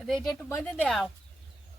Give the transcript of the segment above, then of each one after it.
এটা এটা একটু বেঁধে দাও।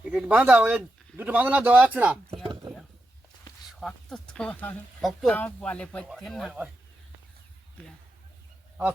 এটা একটু বাঁধা ওই দুটো বাঁধা না দেওয়া যাচ্ছে না? দিও দিও। শক্ত তো শক্ত? আমার বলে না।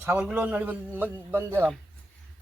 ছাগলগুলো নাড়ি বান্ধ দিলাম।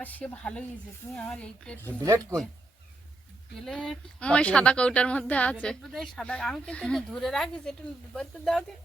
আর সে ভালোই হয়েছে তুমি আমার কই? প্লেট সাদা কৌটার মধ্যে আছে। সাদা। আমি কিন্তু ধরে রাখিস একটু বেঁধে দাও দিন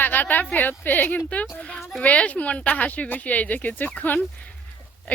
টাকাটা ফেরত পেয়ে কিন্তু বেশ মনটা হাসি খুশি এই যে কিছুক্ষণ।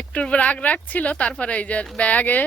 একটু রাগ রাগ ছিল, তারপরে এই যে ব্যাগে,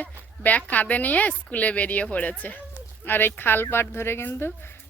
ব্যাগ কাঁধে নিয়ে স্কুলে বেরিয়ে পড়েছে। আর এই খাল পাট ধরে কিন্তু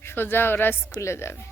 সোজা ওরা স্কুলে যাবে।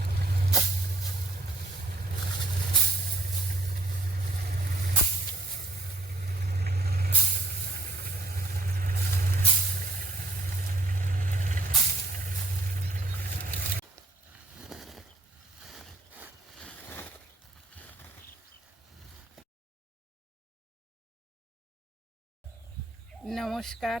নমস্কার।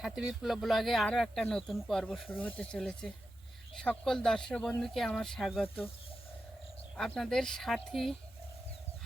সাথী বিপ্লব ব্লগে আরও একটা নতুন পর্ব শুরু হতে চলেছে। সকল দর্শক বন্ধুকে আমার স্বাগত। আপনাদের সাথী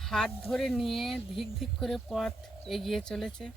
হাত ধরে নিয়ে ধিক ধিক করে পথ এগিয়ে চলেছে।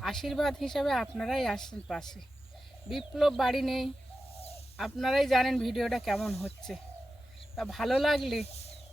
আশীর্বাদ হিসাবে আপনারাই আসছেন পাশে। বিপ্লব বাড়ি নেই। আপনারাই জানেন ভিডিওটা কেমন হচ্ছে। তা ভালো লাগলে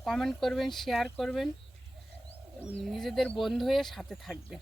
কমেন্ট করবেন, শেয়ার করবেন। নিজেদের বন্ধু হয়ে সাথে থাকবেন।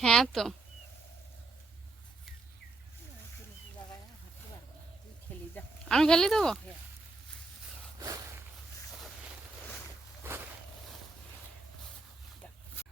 হ্যাঁ তো। আমি খেলি দেবো?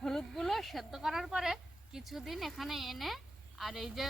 হলুদগুলো সেদ্ধ করার পরে কিছুদিন এখানে এনে আর এই যে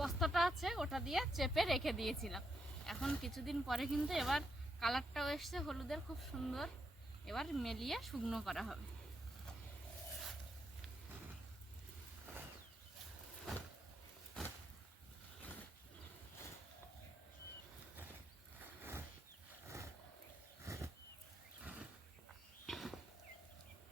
বস্তাটা আছে, ওটা দিয়ে চেপে রেখে দিয়েছিলাম। এখন কিছুদিন পরে কিন্তু এবার কালারটাও এসছে, হলুদের খুব সুন্দর। এবার মেলিয়ে শুকনো করা হবে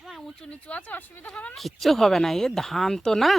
আমার উঁচু নিচু আছে অসুবিধা হবে না? কিচ্ছু হবে না এ ধান তো না।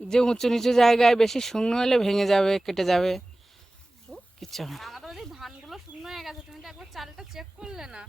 যে উঁচু নিচু জায়গায় বেশি শুকনো হলে ভেঙে যাবে কেটে যাবে। কিচ্ছু হবে ধানগুলো শুকনো হয়ে গেছে তুমি তো একবার চালটা চেক করলে না।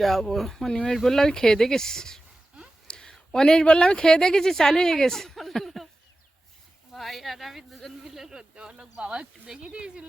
যাব। অনিমেষ বলল আমি খেয়ে দেখেছি অনিমেষ বলল আমি খেয়ে দেখেছি চালু হয়ে গেছে। ভাই আর আমি দুজন মিলে বাবা একটু দেখিয়ে দিয়েছিল।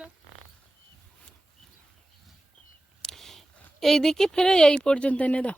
এই দিকে ফেরে এই পর্যন্ত এনে দাও।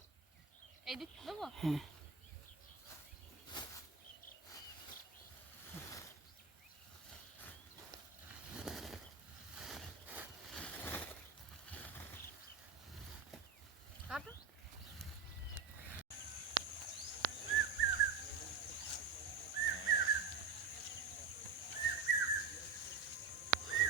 এই দিক দেবো? হ্যাঁ।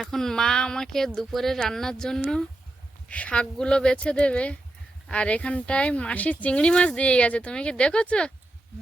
এখন মা আমাকে দুপুরে রান্নার জন্য শাকগুলো বেছে দেবে। আর এখানটায় মাসি চিংড়ি মাছ দিয়ে গেছে। তুমি কি দেখেছ?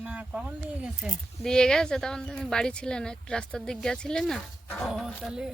না কখন দিয়ে গেছে? দিয়ে গেছে? তখন তুমি বাড়ি ছিলে না একটু রাস্তার দিক গেছিলে না? ও তাহলে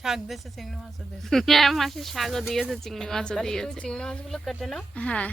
শাক দিয়েছে চিংড়ি মাছও দিয়েছে। হ্যাঁ মাসি শাকও দিয়েছে চিংড়ি মাছও দিয়েছে। চিংড়ি মাছগুলো কেটে নাও। হ্যাঁ।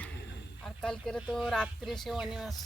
আর কালকেরে তো রাত্রে সে অনি মাছ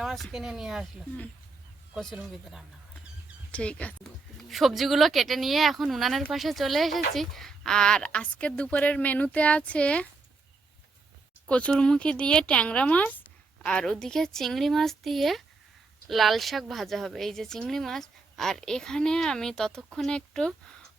মাছ কিনে নিয়ে আসলো। রান্না। ঠিক আছে। সবজিগুলো কেটে নিয়ে এখন উনানের পাশে চলে এসেছি। আর আজকের দুপুরের মেনুতে আছে কচুরমুখী দিয়ে ট্যাংরা মাছ, আর ওদিকে চিংড়ি মাছ দিয়ে লাল শাক ভাজা হবে। এই যে চিংড়ি মাছ, আর এখানে আমি ততক্ষণে একটু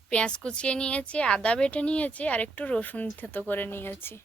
পেঁয়াজ কুচিয়ে নিয়েছি, আদা বেটে নিয়েছি, আর একটু রসুন থেতো করে নিয়েছি।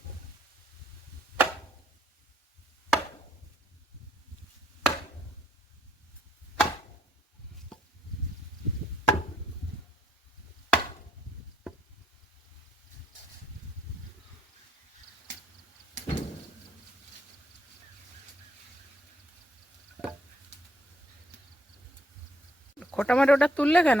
খোটা মারে ওটা তুললে কেন?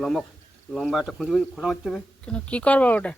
লম্বা লম্বা একটা খুঁটি খোঁটা মারতে হবে। কেন কী করব ওটা?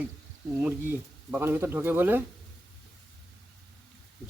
এই মুরগি বাগানের ভিতর ঢোকে বলে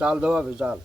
জাল দেওয়া হবে জাল।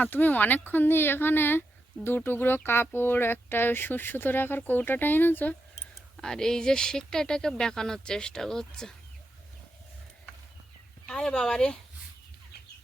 ওমা তুমি অনেকক্ষণ দিয়ে এখানে দু টুকরো কাপড় একটা সুসুতো রাখার কৌটাটা এনেছো। আর এই যে শেকটা এটাকে বেঁকানোর চেষ্টা করছে। আরে বাবা রে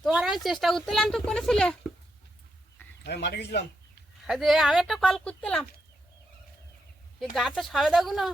তোমার আমি চেষ্টা করতেলাম তো করেছিলে। আমি মাঠে গেছিলাম। আরে আমি একটা কল করতেলাম। এই গাছের সবেদাগুলো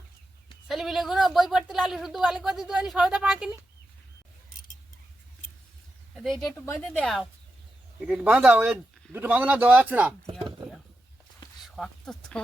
ছেলেপিলেগুলো বই পড়তে লাগলে শুধু বালি করে দিতে পারি সবেদা পাকিনি। আরে এটা একটু বেঁধে দাও। এটা বাঁধা ওই দুটো বাঁধনা দেওয়া আছে না? শক্ত তো।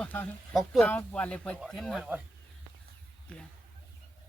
শক্ত আমার বলে পড়তে না।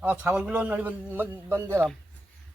আর ছাগলগুলো নাড়ি বান্ধ দিলাম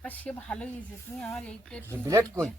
আর সে ভালো হয়েছে তুমি আমার এইটা ব্লেড কই?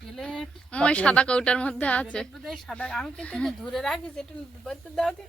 প্লেট ওই সাদা কৌটার মধ্যে আছে। সাদা আমি কিন্তু ধরে রাখি সেটা বলতে দাও দি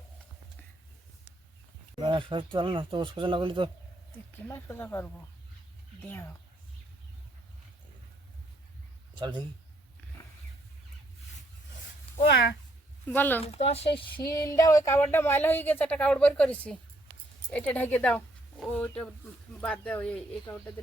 সোজা চল না তো সোজা না করলে তো তুই কেমন সোজা করব? দেও। চল দেখি। ও বলো। তোমার সেই শিলটা ওই কাপড়টা ময়লা হয়ে গেছে একটা কাপড় বের করেছি। এটা ঢেকে দাও। ওইটা বাদ দাও এই কাপড়টাতে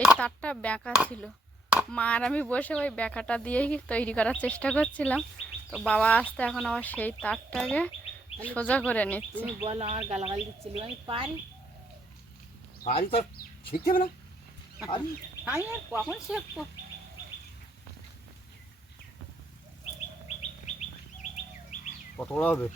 এই তারটা বেঁকা ছিল। মা আর আমি বসে ওই বেঁকাটা দিয়েই তৈরি করার চেষ্টা করছিলাম। তো বাবা আসতে এখন আবার সেই তারটাকে সোজা করে নিচ্ছে। তুমি বলো আমার গালাগাল দিচ্ছিলি আমি পারি। পারি তো শিখতে হবে না। আমি আর কখন শিখব কত বড় হবে?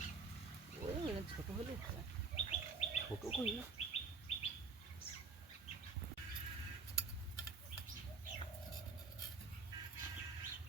ছোট হলে ছোট করি না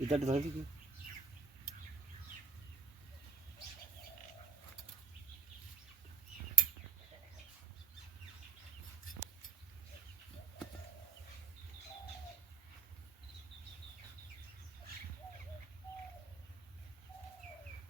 এটা ধরে দিবি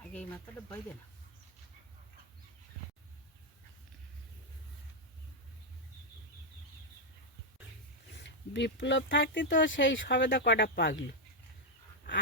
আগে এই মাথাটা বই দে না বিপ্লব থাকতে তো সেই সবেদা কটা পাগলো।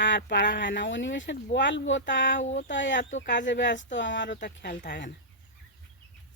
আর পাড়া হয় না। অনিমেষের বলব তা ও তো এত কাজে ব্যস্ত আমারও তা খেয়াল থাকে না।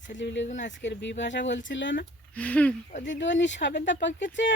ছেলেগুলো আজকের বিভাষা বলছিল না? ও দিদিমণি সবেদা পাকিছে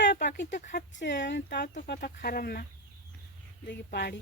তো খাচ্ছে তাও তো কথা খারাপ না। দেখি পারি।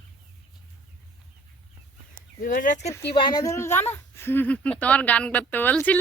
বিভাষা আজকে কি বায়না ধরুন জানো? তোমার গান করতে বলছিল।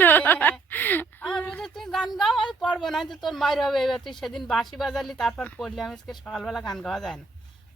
আমার বলছে তুই গান গাও আমি পড়ব না তো তোর মায়ের হবে এবার। তুই সেদিন বাঁশি বাজালি তারপর পড়লি। আমি আজকে সকালবেলা গান গাওয়া যায় না।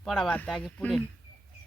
পড়া বাদ আগে পুড়ে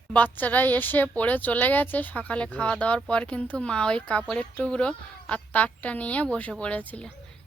বাচ্চারা এসে পড়ে চলে গেছে। সকালে খাওয়া দাওয়ার পর কিন্তু মা ওই কাপড়ের টুকরো আর তারটা নিয়ে বসে পড়েছিল।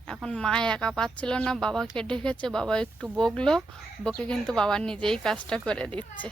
এখন মা একা পাচ্ছিল না বাবাকে ডেকেছে। বাবা একটু বকলো। বকে কিন্তু বাবা নিজেই কাজটা করে দিচ্ছে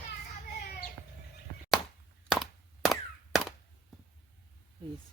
এগুলো আর ব্যাংক দেখা দেখা হয়নি এ শান্তনু নে নে নে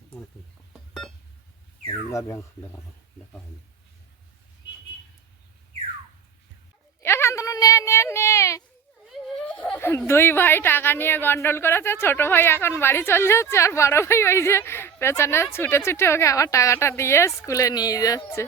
দুই ভাই টাকা নিয়ে গন্ডল করেছে, ছোট ভাই এখন বাড়ি চলে যাচ্ছে আর বড় ভাই ওই যে পেছনে ছুটে ছুটে ওকে আবার টাকাটা দিয়ে স্কুলে নিয়ে যাচ্ছে।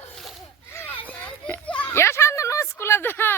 শান্তনু, স্কুলে যা।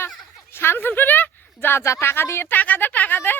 শান্তনু রে, যা যা, টাকা দিয়ে, টাকা দে টাকা দে।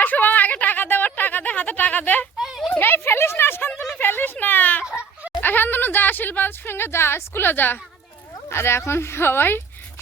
এ শুভম আগে টাকা দে, ওর টাকা দে, হাতে টাকা দে ফেলিস না শান্তনু ফেলিস না এ শান্তনু যা শিল্পার সঙ্গে যা, স্কুলে যা। আর এখন সবাই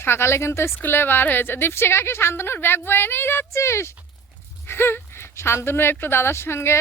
সকালে কিন্তু স্কুলে বার হয়েছে। দীপশিকা কি শান্তনুর ব্যাগ বয়ে নিয়ে যাচ্ছিস? শান্তনু একটু দাদার সঙ্গে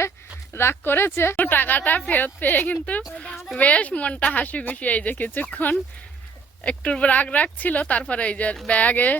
রাগ করেছে। টাকাটা ফেরত পেয়ে কিন্তু বেশ মনটা হাসি খুশি। এই যে কিছুক্ষণ একটু রাগ রাগ ছিল, তারপরে এই যে ব্যাগে,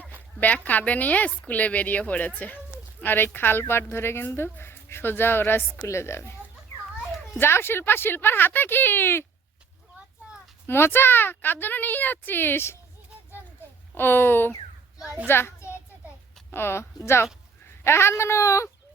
ব্যাগ কাঁধে নিয়ে স্কুলে বেরিয়ে পড়েছে। আর এই খাল পাট ধরে কিন্তু সোজা ওরা স্কুলে যাবে। যাও শিল্পা, শিল্পার হাতে কি? মোচা কার জন্য নিয়ে যাচ্ছিস? ও যা। ও যাও। এখন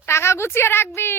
টাকা গুছিয়ে রাখবি।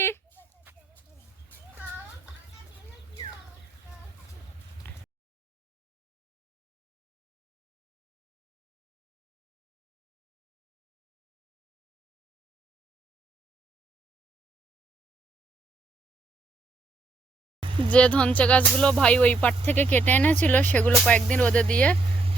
যে ধনচে গাছগুলো ভাই ওই পাট থেকে কেটে এনেছিল, সেগুলো কয়েকদিন রোদে দিয়ে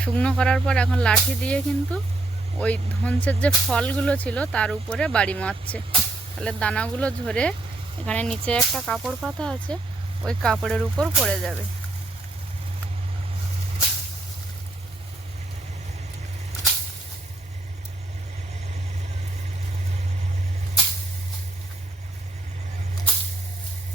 শুকনো করার পর এখন লাঠি দিয়ে কিন্তু ওই ধনচের যে ফলগুলো ছিল তার উপরে বাড়ি মারছে। তাহলে দানাগুলো ঝরে এখানে নিচে একটা কাপড় পাতা আছে, ওই কাপড়ের উপর পড়ে যাবে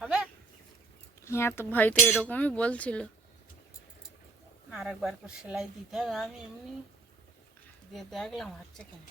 হবে হ্যাঁ তো ভাই তো এরকমই বলছিল। আর একবার করে সেলাই দিতে হবে, আমি এমনি দিয়ে দেখলাম হচ্ছে কেন।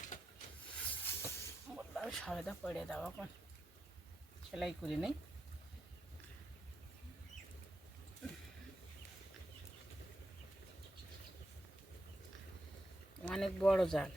বললাম সবেদা পড়ে দাও এখন। সেলাই করি নেই। অনেক বড় জাল,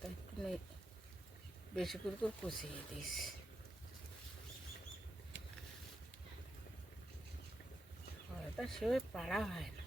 তাই একটু বেশি করে করে কষিয়ে দিস। হয়তো সেভাবে পাড়া হয় না।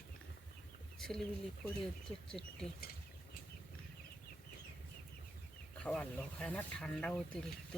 ছেলেবিলি পড়িয়ে চুটচুটি খাওয়ার লোক হয় না, ঠান্ডা অতিরিক্ত।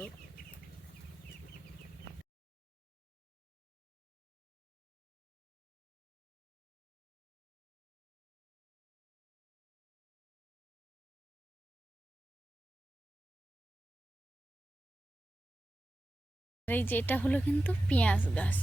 এই যে এটা হলো কিন্তু পেঁয়াজ গাছ।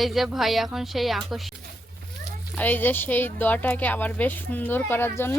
এই যে ভাই এখন সেই আকর্ষ আর এই যে সেই দোয়াটাকে আবার বেশ সুন্দর করার জন্য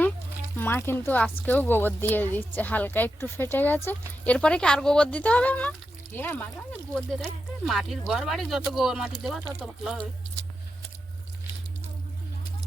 মা কিন্তু আজকেও গোবর দিয়ে দিচ্ছে। হালকা একটু ফেটে গেছে। এরপরে কি আর গোবর দিতে হবে মা? হ্যাঁ মাঝে গোবর দিয়ে রাখতে মাটির ঘর বাড়ি যত গোবর মাটি দেওয়া তত ভালো হবে।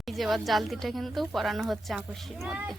এই যে এবার জালতিটা কিন্তু পরানো হচ্ছে আকর্ষির মধ্যে।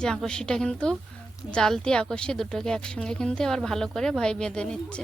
যে আকর্ষিটা কিন্তু জালতি আকর্ষি দুটোকে একসঙ্গে কিন্তু আবার ভালো করে ভাই বেঁধে নিচ্ছে।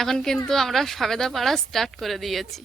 এখন কিন্তু আমরা সবেদা পাড়া স্টার্ট করে দিয়েছি।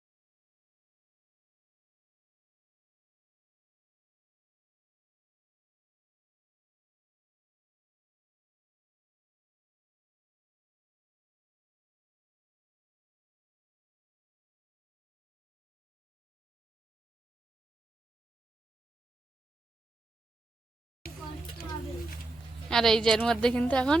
আর এই যে এর মধ্যে কিন্তু এখন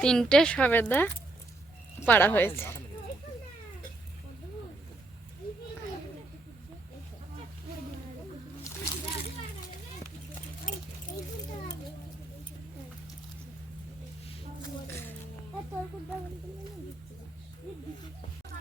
তিনটে সবেদা পাড়া হয়েছে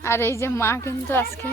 আর এই যে মা কিন্তু আজকে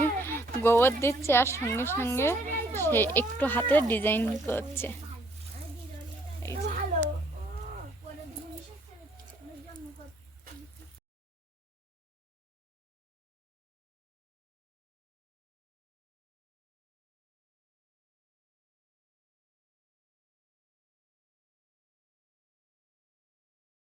গোবর দিচ্ছে আর সঙ্গে সঙ্গে সে একটু হাতে ডিজাইন করছে এই যে।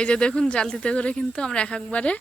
ওই যে দেখুন, জালতিতে করে কিন্তু আমরা এক একবারে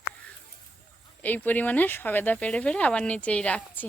এই পরিমাণে সবেদা পেড়ে পেড়ে আবার নিচেই রাখছি।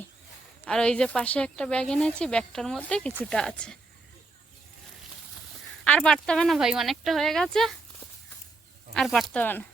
আর ওই যে পাশে একটা ব্যাগ এনেছি, ব্যাগটার মধ্যে কিছুটা আছে। আর পারতে হবে না ভাই, অনেকটা হয়ে গেছে। আর পারতে হবে না।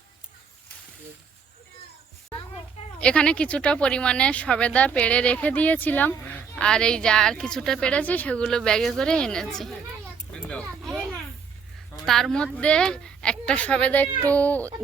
এখানে কিছুটা পরিমাণে সবেদা পেড়ে রেখে দিয়েছিলাম। আর এই যা আর কিছুটা পেড়েছি, সেগুলো ব্যাগে করে এনেছি। তার মধ্যে একটা সবেদা একটু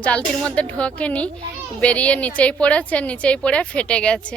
জালতির মধ্যে ঢোকেনি, বেরিয়ে নিচেই পড়েছে, নিচেই পড়ে ফেটে গেছে।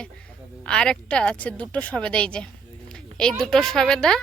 আর একটা আছে, দুটো সবেদা এই যে। এই দুটো সবেদা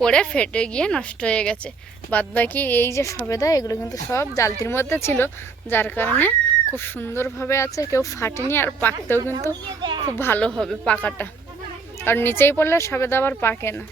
পড়ে ফেটে গিয়ে নষ্ট হয়ে গেছে। বাদ বাকি এই যে সবেদা, এগুলো কিন্তু সব জালতির মধ্যে ছিল, যার কারণে খুব সুন্দরভাবে আছে, কেউ ফাটেনি আর পাকতেও কিন্তু খুব ভালো হবে পাকাটা। আর নিচেই পড়লে সবেদা আবার পাকে না।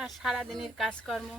আর সারাদিনের কাজকর্ম।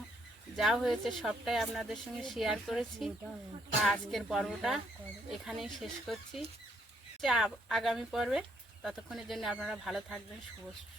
যা হয়েছে সবটাই আপনাদের সঙ্গে শেয়ার করেছি। তা আজকের পর্বটা এখানেই শেষ করছি। আগামী পর্বে ততক্ষণের জন্য আপনারা ভালো থাকবেন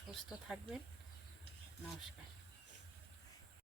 সুস্থ থাকবেন। নমস্কার।